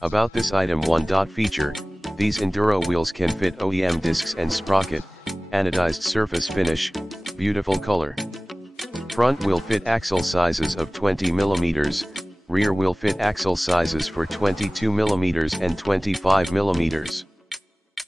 About this item 1. Feature, these Enduro wheels can fit OEM discs and sprocket, anodized surface finish, beautiful color. Front wheel fit axle sizes of 20 mm, rear wheel fit axle sizes for 22 mm and 25 mm.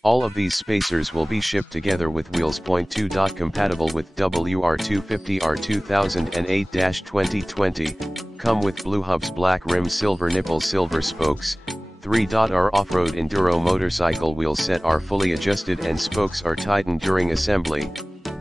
All of these spacers will be shipped together with wheels. Point 2. Compatible with WR250 R2008-2020, come with blue hubs black rim silver nipples silver spokes, 3. Our off-road enduro motorcycle wheel set are fully adjusted and spokes are tightened during assembly.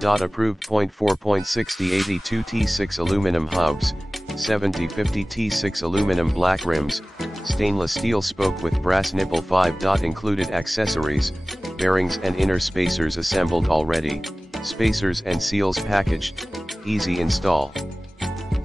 Approved. Point 4.6082 T6 aluminum hubs, 7050 T6 aluminum black rims, stainless steel spoke with brass nipple 5. Included accessories, bearings and inner spacers assembled already, spacers and seals packaged, easy install.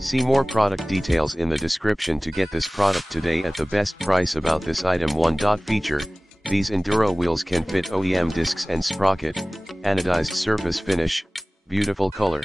See more product details in the description to get this product today at the best price about this item 1. Feature, these Enduro wheels can fit OEM discs and sprocket, anodized surface finish, beautiful color.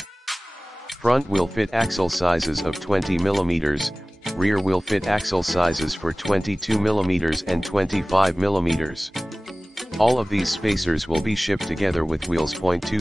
Front wheel fit axle sizes of 20 mm, rear wheel fit axle sizes for 22 mm and 25 mm. All of these spacers will be shipped together with wheels. Point 2.